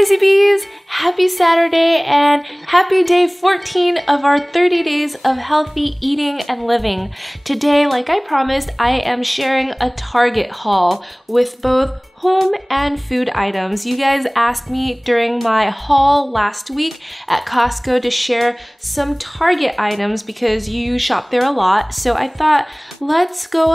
Busy Bees! Happy Saturday and happy day 14 of our 30 days of healthy eating and living. Today, like I promised, I am sharing a Target haul with both home and food items. You guys asked me during my haul last week at Costco to share some Target items because you shop there a lot. So I thought let's go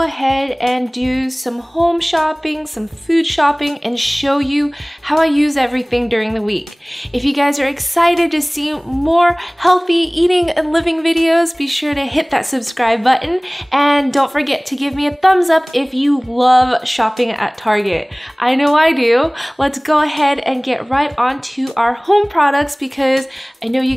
ahead and do some home shopping, some food shopping, and show you how I use everything during the week. If you guys are excited to see more healthy eating and living videos, be sure to hit that subscribe button and don't forget to give me a thumbs up if you love shopping at Target. I know I do. Let's go ahead and get right on to our home products because I know you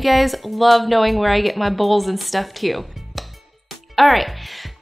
guys love knowing where I get my bowls and stuff too. All right,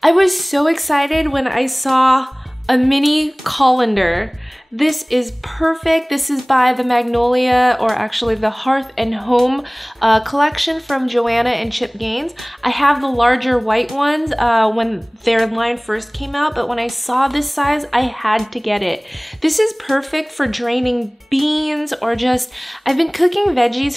I was so excited when I saw a mini colander. This is perfect. This is by the Magnolia, or actually the Hearth and Home uh, collection from Joanna and Chip Gaines. I have the larger white ones uh, when their line first came out, but when I saw this size, I had to get it. This is perfect for draining beans or just, I've been cooking veggies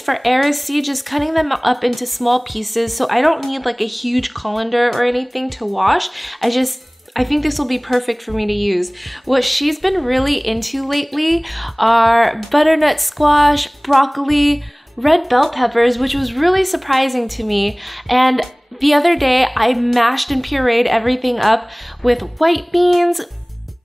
for Aracy, just cutting them up into small pieces, so I don't need like a huge colander or anything to wash. I just I think this will be perfect for me to use. What she's been really into lately are butternut squash, broccoli, red bell peppers, which was really surprising to me. And the other day, I mashed and pureed everything up with white beans,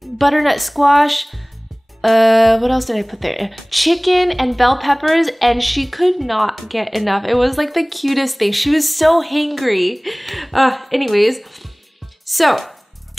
butternut squash, uh, what else did I put there? Chicken and bell peppers, and she could not get enough. It was like the cutest thing. She was so hangry. Uh, anyways, so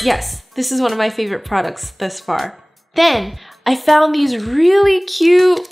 Yes, this is one of my favorite products thus far. Then I found these really cute,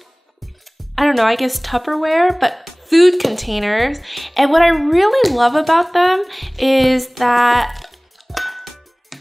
I don't know, I guess Tupperware, but food containers. And what I really love about them is that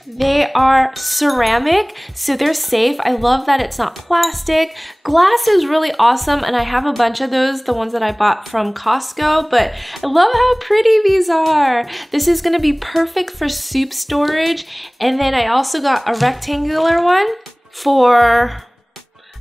they are ceramic, so they're safe. I love that it's not plastic. Glass is really awesome, and I have a bunch of those, the ones that I bought from Costco, but I love how pretty these are. This is gonna be perfect for soup storage. And then I also got a rectangular one for,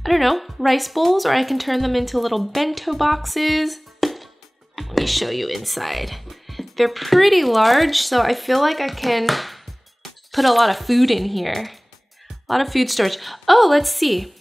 I don't know, rice bowls, or I can turn them into little bento boxes. Let me show you inside. They're pretty large, so I feel like I can put a lot of food in here. A lot of food storage. Oh, let's see.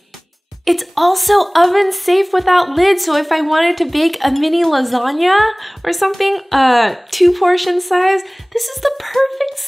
It's also oven safe without lid, so if I wanted to bake a mini lasagna or something, uh, two portion size, this is the perfect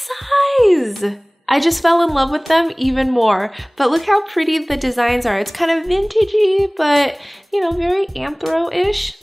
size. I just fell in love with them even more. But look how pretty the designs are. It's kind of vintagey, but you know, very anthro-ish.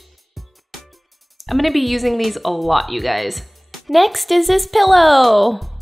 I'm gonna be using these a lot, you guys. Next is this pillow.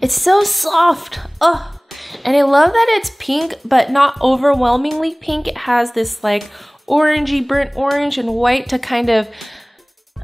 It's so soft. Ugh. And I love that it's pink, but not overwhelmingly pink. It has this like orangey, burnt orange and white to kind of,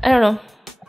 I don't know,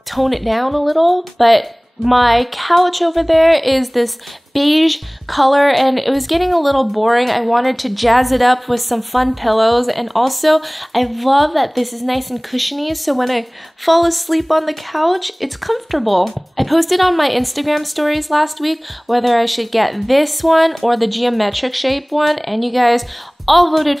tone it down a little. But my couch over there is this beige color and it was getting a little boring. I wanted to jazz it up with some fun pillows and also I love that this is nice and cushiony so when I fall asleep on the couch, it's comfortable. I posted on my Instagram stories last week whether I should get this one or the geometric shape one and you guys all voted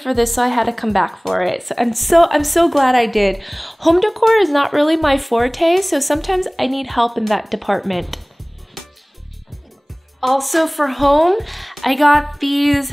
for this so I had to come back for it. So I'm so I'm so glad I did. Home decor is not really my forte, so sometimes I need help in that department. Also for home, I got these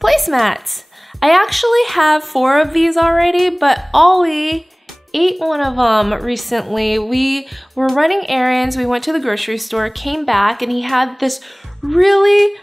placemats. I actually have four of these already, but Ollie ate one of them recently. We were running errands, we went to the grocery store, came back, and he had this really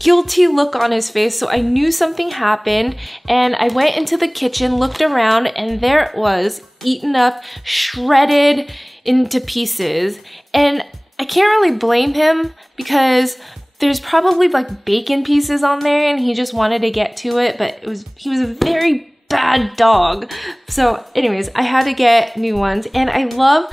guilty look on his face, so I knew something happened. And I went into the kitchen, looked around, and there it was, eaten up, shredded into pieces. And I can't really blame him because there's probably like bacon pieces on there and he just wanted to get to it, but it was he was a very bad dog. So anyways, I had to get new ones and I love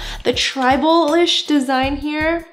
the tribal-ish design here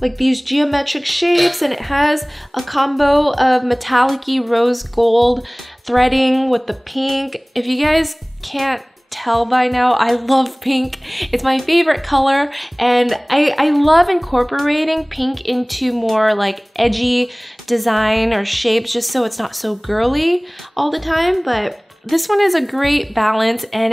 like these geometric shapes and it has a combo of metallic rose gold threading with the pink. If you guys can't tell by now, I love pink. It's my favorite color and I, I love incorporating pink into more like edgy design or shapes just so it's not so girly all the time, but this one is a great balance and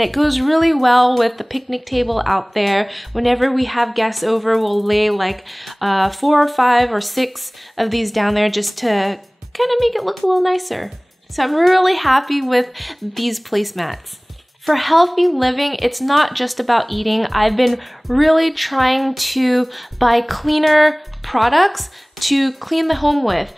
it goes really well with the picnic table out there. Whenever we have guests over, we'll lay like uh, four or five or six of these down there just to kind of make it look a little nicer. So I'm really happy with these placemats. For healthy living, it's not just about eating. I've been really trying to buy cleaner products to clean the home with.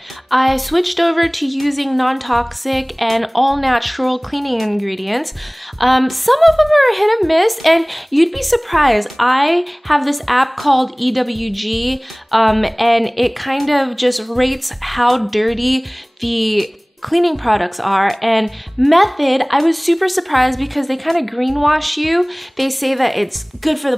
I switched over to using non-toxic and all-natural cleaning ingredients. Um, some of them are hit and miss and you'd be surprised. I have this app called EWG um, and it kind of just rates how dirty the cleaning products are. And Method, I was super surprised because they kind of greenwash you. They say that it's good for the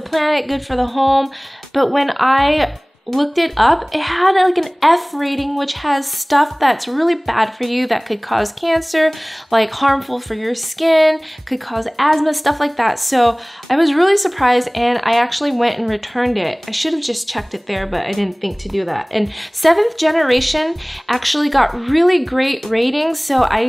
planet, good for the home. But when I looked it up, it had like an F rating, which has stuff that's really bad for you that could cause cancer, like harmful for your skin, could cause asthma, stuff like that. So I was really surprised and I actually went and returned it. I should have just checked it there, but I didn't think to do that. And seventh generation actually got really great ratings. So I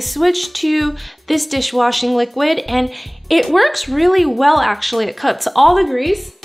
switched to this dishwashing liquid and it works really well actually. It cuts all the grease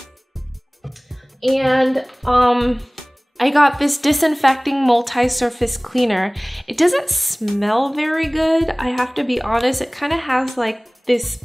and um, I got this disinfecting multi-surface cleaner. It doesn't smell very good, I have to be honest. It kind of has like this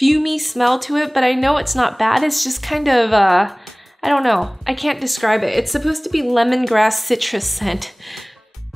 fumy smell to it, but I know it's not bad. It's just kind of, uh, I don't know. I can't describe it. It's supposed to be lemongrass citrus scent.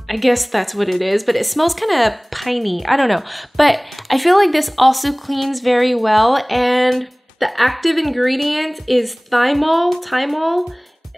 I guess that's what it is, but it smells kind of piney. I don't know. But I feel like this also cleans very well and the active ingredient is thymol, thymol,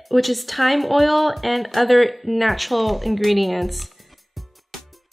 which is thyme oil and other natural ingredients.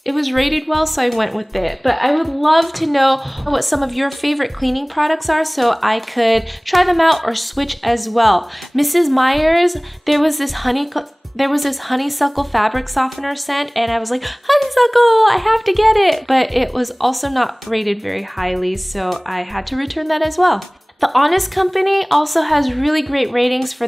It was rated well, so I went with it. But I would love to know what some of your favorite cleaning products are so I could try them out or switch as well. Mrs. Meyer's, there was this honey there was this honeysuckle fabric softener scent and I was like, honeysuckle, I have to get it. But it was also not rated very highly, so I had to return that as well. The Honest Company also has really great ratings for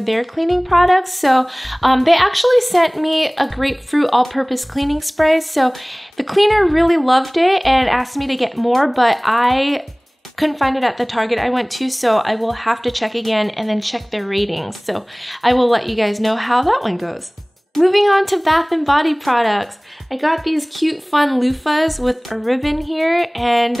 their cleaning products. So um, they actually sent me a grapefruit all-purpose cleaning spray. So the cleaner really loved it and asked me to get more, but I couldn't find it at the Target I went to, so I will have to check again and then check their ratings. So I will let you guys know how that one goes. Moving on to Bath & Body products. I got these cute fun loofahs with a ribbon here and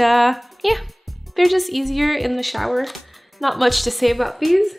uh, yeah, they're just easier in the shower. Not much to say about these.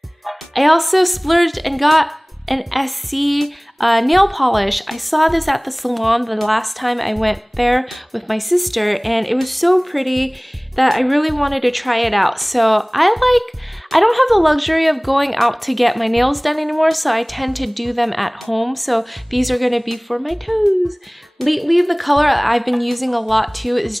I also splurged and got an Essie uh, nail polish. I saw this at the salon the last time I went there with my sister and it was so pretty that I really wanted to try it out. So I like, I don't have the luxury of going out to get my nails done anymore, so I tend to do them at home. So these are gonna be for my toes. Lately, the color I've been using a lot too is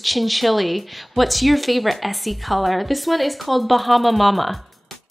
Chinchilly. What's your favorite Essie color? This one is called Bahama Mama.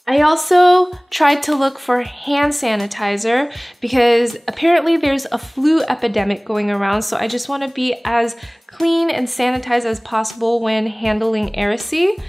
I also tried to look for hand sanitizer because apparently there's a flu epidemic going around, so I just want to be as clean and sanitized as possible when handling Aircy.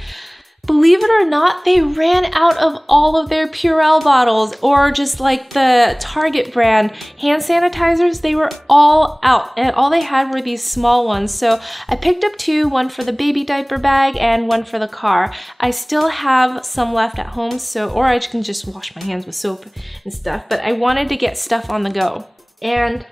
Believe it or not, they ran out of all of their Purell bottles or just like the Target brand hand sanitizers. They were all out and all they had were these small ones. So I picked up two, one for the baby diaper bag and one for the car. I still have some left at home, so or I can just wash my hands with soap and stuff, but I wanted to get stuff on the go. And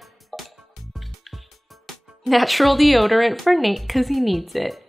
natural deodorant for Nate because he needs it.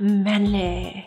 Manly.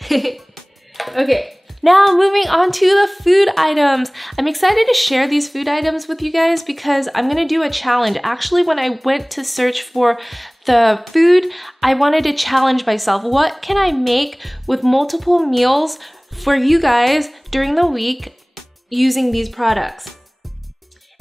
okay, now moving on to the food items. I'm excited to share these food items with you guys because I'm gonna do a challenge. Actually, when I went to search for the food, I wanted to challenge myself. What can I make with multiple meals for you guys during the week using these products?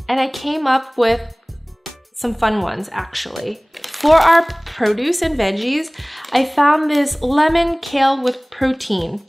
And I came up with some fun ones actually. For our produce and veggies, I found this lemon kale with protein.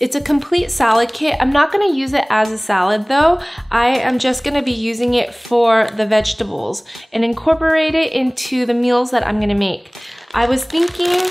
It's a complete salad kit. I'm not gonna use it as a salad though. I am just gonna be using it for the vegetables and incorporate it into the meals that I'm gonna make. I was thinking,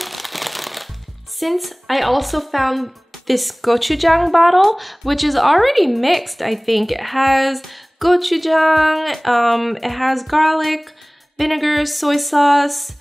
since I also found this gochujang bottle, which is already mixed, I think. It has gochujang, um, it has garlic, vinegar, soy sauce,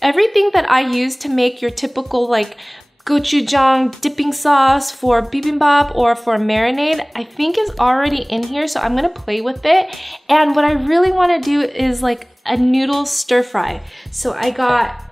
everything that I use to make your typical like gochujang dipping sauce for bibimbap or for marinade, I think is already in here. So I'm gonna play with it. And what I really wanna do is like a noodle stir fry. So I got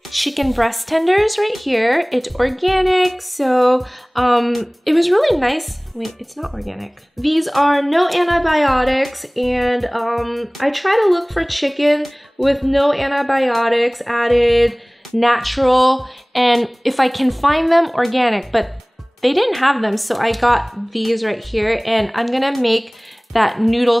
chicken breast tenders right here. It's organic, so um, it was really nice. Wait, it's not organic. These are no antibiotics, and um, I try to look for chicken with no antibiotics added, natural, and if I can find them, organic, but they didn't have them, so I got these right here, and I'm gonna make that noodle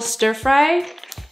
stir fry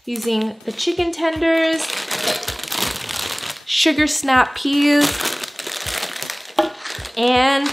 using the chicken tenders, sugar snap peas, and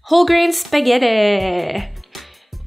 whole grain spaghetti.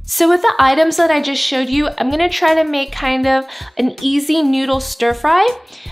So with the items that I just showed you, I'm gonna try to make kind of an easy noodle stir fry.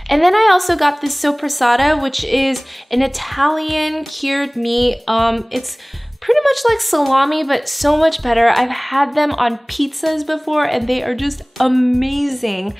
And then I also got this soppressata, which is an Italian cured meat. Um, it's pretty much like salami, but so much better. I've had them on pizzas before and they are just amazing.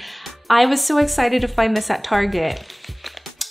I was so excited to find this at Target.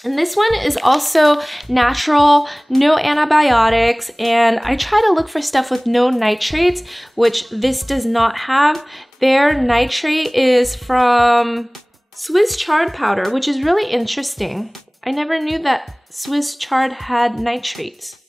And this one is also natural, no antibiotics, and I try to look for stuff with no nitrates, which this does not have. Their nitrate is from Swiss chard powder, which is really interesting. I never knew that Swiss chard had nitrates.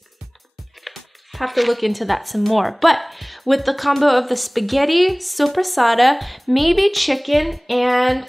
Have to look into that some more. But with the combo of the spaghetti, soppressata, maybe chicken, and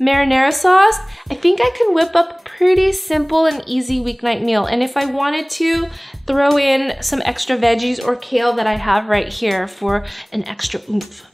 marinara sauce, I think I can whip up a pretty simple and easy weeknight meal. And if I wanted to, throw in some extra veggies or kale that I have right here for an extra oomph.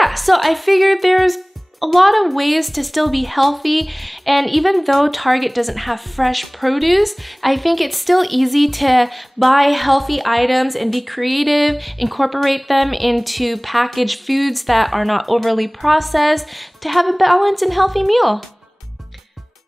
Yeah, so I figured there's a lot of ways to still be healthy. And even though Target doesn't have fresh produce, I think it's still easy to buy healthy items and be creative, incorporate them into packaged foods that are not overly processed to have a balanced and healthy meal.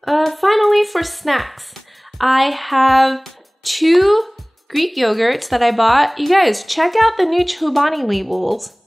Uh, finally, for snacks, I have two Greek yogurts that I bought. You guys, check out the new Chobani labels.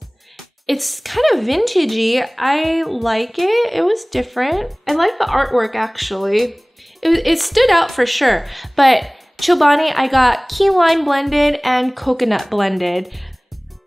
It's kind of vintagey. I like it. It was different. I like the artwork actually. It, it stood out for sure. But Chobani, I got key lime blended and coconut blended.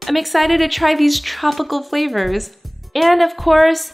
I'm excited to try these tropical flavors. And of course,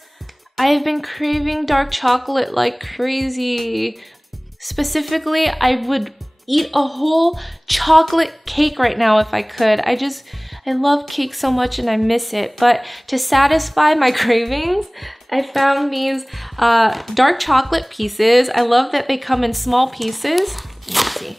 I have been craving dark chocolate like crazy. Specifically, I would eat a whole chocolate cake right now if I could. I just, I love cake so much and I miss it. But to satisfy my cravings, I found these uh, dark chocolate pieces. I love that they come in small pieces. Let's see.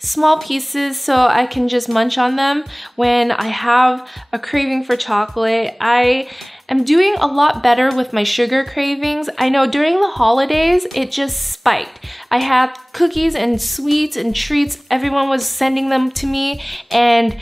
Small pieces so I can just munch on them when I have a craving for chocolate. I I'm doing a lot better with my sugar cravings. I know during the holidays, it just spiked. I had cookies and sweets and treats. Everyone was sending them to me and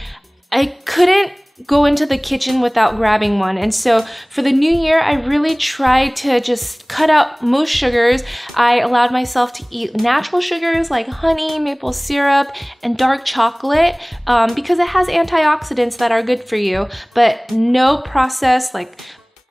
I couldn't go into the kitchen without grabbing one. And so for the new year, I really tried to just cut out most sugars. I allowed myself to eat natural sugars like honey, maple syrup, and dark chocolate um, because it has antioxidants that are good for you, but no processed like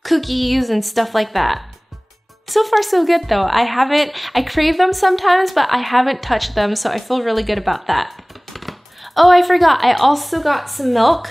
cookies and stuff like that. So far so good though. I haven't, I crave them sometimes, but I haven't touched them, so I feel really good about that. Oh, I forgot, I also got some milk.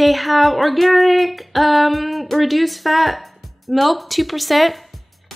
They have organic, um, reduced fat milk, 2%,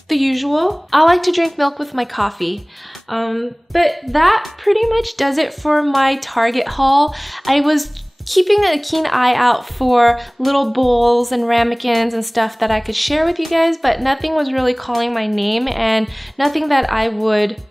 the usual. I like to drink milk with my coffee. Um, but that pretty much does it for my Target haul. I was keeping a keen eye out for little bowls and ramekins and stuff that I could share with you guys, but nothing was really calling my name and nothing that I would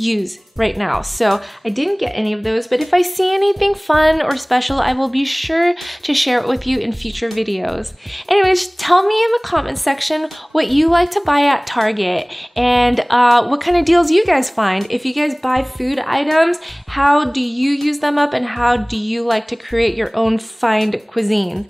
use right now. So I didn't get any of those, but if I see anything fun or special, I will be sure to share it with you in future videos. Anyways, tell me in the comment section what you like to buy at Target and uh, what kind of deals you guys find. If you guys buy food items, how do you use them up and how do you like to create your own find cuisine?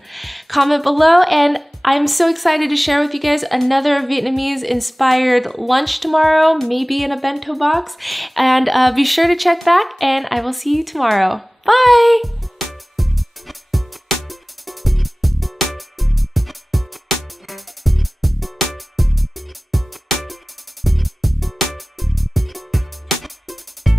Comment below and I'm so excited to share with you guys another Vietnamese inspired lunch tomorrow, maybe in a bento box. And uh, be sure to check back and I will see you tomorrow. Bye!